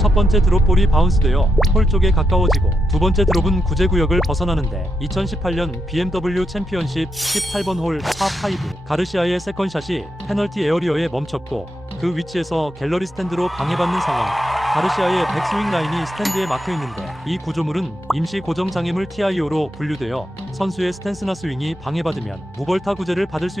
첫 번째 드롭볼이 바운스되어 홀 쪽에 가까워지고 두 번째 드롭은 구제 구역을 벗어나는데 2018년 BMW 챔피언십 18번 홀 파5 가르시아의 세컨샷이 페널티 에어리어에 멈췄고 그 위치에서 갤러리 스탠드로 방해받는 상황 가르시아의 백스윙 라인이 스탠드에 막혀 있는데 이 구조물은 임시 고정 장애물 TIO로 분류되어 선수의 스탠스나 스윙이 방해받으면 무벌타 구제를 받을 수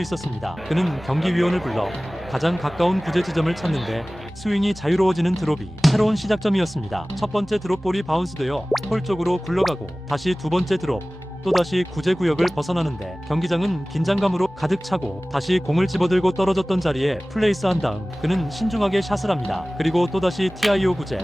있었습니다. 그는 경기위원을 불러 가장 가까운 구제 지점을 찾는데 스윙이 자유로워지는 드롭이 새로운 시작점이었습니다. 첫 번째 드롭볼이 바운스되어 홀 쪽으로 굴러가고 다시 두 번째 드롭 또다시 구제 구역을 벗어나는데 경기장은 긴장감으로 가득 차고 다시 공을 집어들고 떨어졌던 자리에 플레이스한 다음 그는 신중하게 샷을 합니다. 그리고 또다시 TIO 구제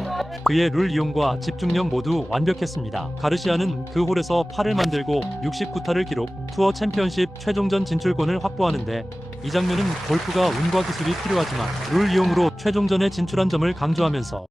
그의 룰 이용과 집중력 모두 완벽했습니다. 가르시아는 그 홀에서 8을 만들고 69타를 기록 투어 챔피언십 최종전 진출권을 확보하는데 이 장면은 골프가 운과 기술이 필요하지만 룰 이용으로 최종전에 진출한 점을 강조하면서